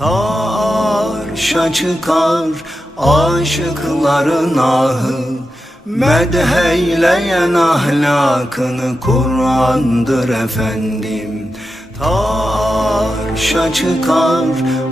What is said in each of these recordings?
Ta arşa çıkar aşıkların ahı. Medheyleyen ahlakını Kur'an'dır efendim. Ta arşa çıkar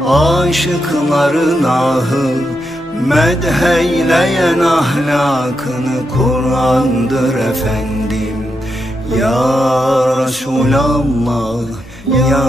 aşıkların ahı. Medheyleyen ahlakını Kur'an'dır efendim. Ya Resulallah Ya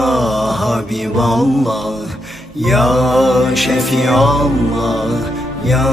Habiballah Ya Şefiallah Ya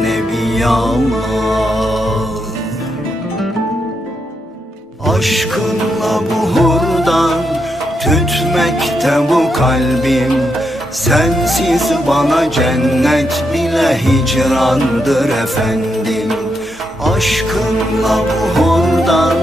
Nebiyallah Aşkınla buhurdan tütmekte bu kalbim. Sensiz bana cennet bile hicrandır efendim. Aşkınla buhurdan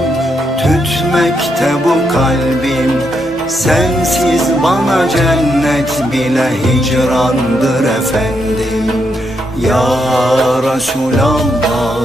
tütmekte bu kalbim Sensiz bana cennet bile hicrandır efendim. Ya Resulallah,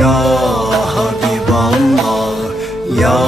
Ya Habiballah Ya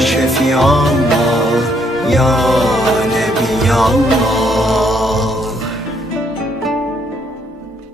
Şefiallah, Ya Nebiyallah.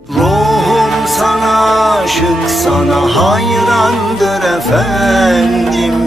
Ruhum sana aşık, sana hayrandır efendim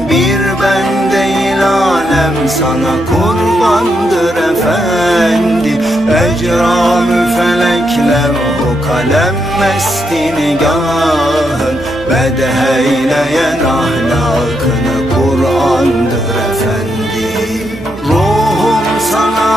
sana kurbandır efendim Ecramü felekler o kalem mesti nigahın Bedheyleyen ahlakını Kur'an'dır efendim Ruhum sana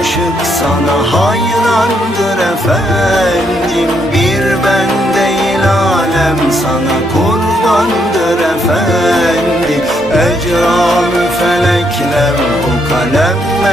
aşık, sana hayrandır efendim. Bir ben değil alem sana kurbandır efendim Ecramü felekler o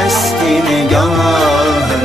kalem mesti nigahın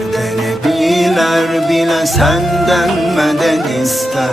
Mahşerde nebiler bile senden medet ister.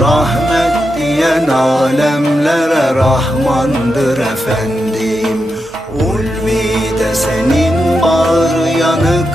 Rahmet diyen alemlere Rahmandır efendim. Ulvi'de senin bağrı yanık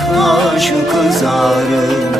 aşık kızarım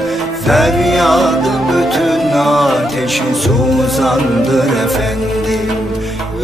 Feryadı bütün ateşi suzandır efendim.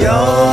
Ya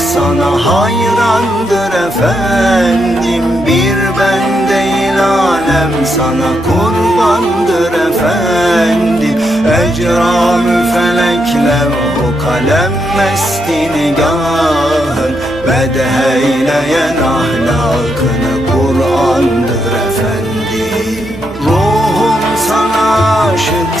Ona hayrandır efendim Bir ben değil alem. Sana kurbandır efendim Ecram-ı felek levh-u kalem mestini gahın Bedeheyleyen ahlakını Kur'an'dır efendim. Ruhum sana aşık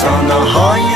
sana hayır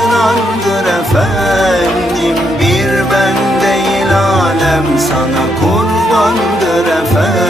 sana kurbandır efendim.